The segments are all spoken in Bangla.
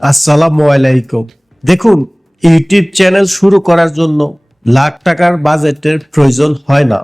আসসালামু আলাইকুম। দেখুন, ইউটিউব চ্যানেল শুরু করার জন্য লাখ টাকার বাজেটের প্রয়োজন হয় না,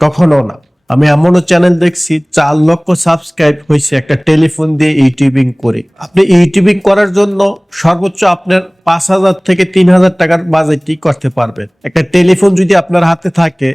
কখনো না। আমি এমনও চ্যানেল দেখছি, চার লক্ষ সাবস্ক্রাইব হয়েছে একটা টেলিফোন দিয়ে ইউটিউবিং করে। আপনি ইউটিউবিং করার জন্য সর্বোচ্চ আপনার পাঁচ হাজার থেকে তিন হাজার টাকার বাজেটই করতে পারবেন। একটা টেলিফোন যদি আপনার হাতে থাকে,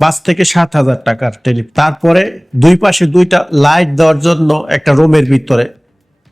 পাঁচ থেকে সাত হাজার টাকার টেলিফোন। তারপরে দুই পাশে দুইটা লাইট দেওয়ার জন্য একটা রুমের ভিতরে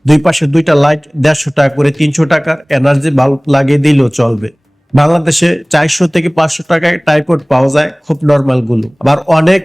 দুই পাশে দুইটা লাইট দেড়শো টাকা করে তিনশো টাকার এনার্জি বাল্ব লাগিয়ে দিলেও চলবে। বাংলাদেশে চারশো থেকে পাঁচশো টাকায় টাইপড পাওয়া যায় খুব নর্মালগুলো। আবার অনেক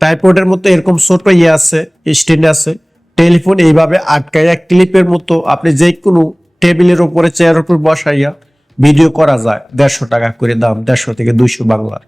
টাইপডের মতো এরকম ছোট ইয়ে আছে স্ট্যান্ড আছে টেলিফোন এইভাবে আটকাইয়া ক্লিপের মতো আপনি যে কোনো টেবিলের উপরে চেয়ারের উপর বসাইয়া ভিডিও করা যায়। দেড়শো টাকা করে দাম, দেড়শো থেকে দুইশো বাংলার।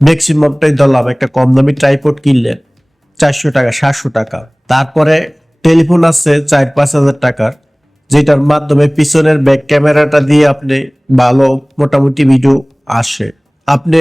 ম্যাক্সিমামটাই ধরলাম, একটা কম দামি ট্রাইপড কিনলেন, চারশো টাকা, সাতশো টাকা। তারপরে টেলিফোন আছে চার পাঁচ হাজার টাকার, যেটার মাধ্যমে পিছনের ব্যাক ক্যামেরাটা দিয়ে আপনি ভালো মোটামুটি ভিডিও আসে। আপনি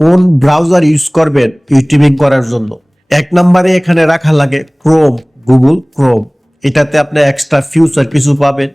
কোন ব্রাউজার ইউজ করবেন ইউটিউবিং করার জন্য? এক নম্বরে এখানে রাখা লাগে ক্রোম গুগল ক্রোম এটাতে আপনি এক্সট্রা ফিউচার কিছু পাবেন।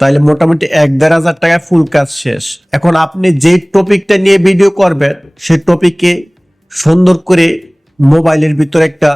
তাহলে মোটামুটি এক দেড় হাজার টাকায় ফুল কাজ শেষ। এখন আপনি যে টপিকটা নিয়ে ভিডিও করবেন সেই টপিকে সুন্দর করে মোবাইলের ভিতরে একটা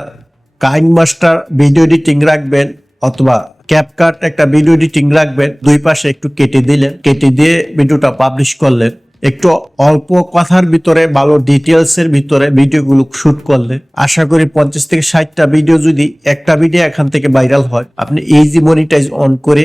কাইন মাস্টার ভিডিও এডিটিং রাখবেন অথবা ক্যাপকাট একটা ভিডিও এডিটিং রাখবেন। দুই পাশে একটু কেটে দিলেন। কেটে দিয়ে ভিডিওটা পাবলিশ করলেন। একটু অল্প কথার ভিতরে, ভালো ডিটেলস এর ভিতরে ভিডিওগুলো শুট করলে আশা করি পঞ্চাশ থেকে ষাটটা ভিডিও যদি একটা ভিডিও এখান থেকে ভাইরাল হয়, আপনি ইজি মনিটাইজ অন করে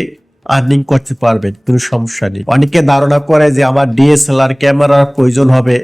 আর্নিং করতে পারবেন। কোনো সমস্যা নেই। অনেকে ধারণা করে যে আমার ডিএসএলআর ক্যামেরার প্রয়োজন হবে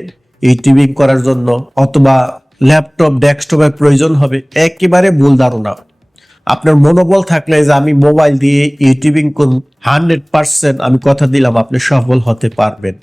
ইউটিউবিং করার জন্য, অথবা ল্যাপটপ, ডেস্কটপের প্রয়োজন হবে, একেবারে ভুল ধারণা। আপনার মনোবল থাকলে যে আমি মোবাইল দিয়ে ইউটিউবিং করুন, হান্ড্রেড পার্সেন্ট আমি কথা দিলাম, আপনি সফল হতে পারবেন।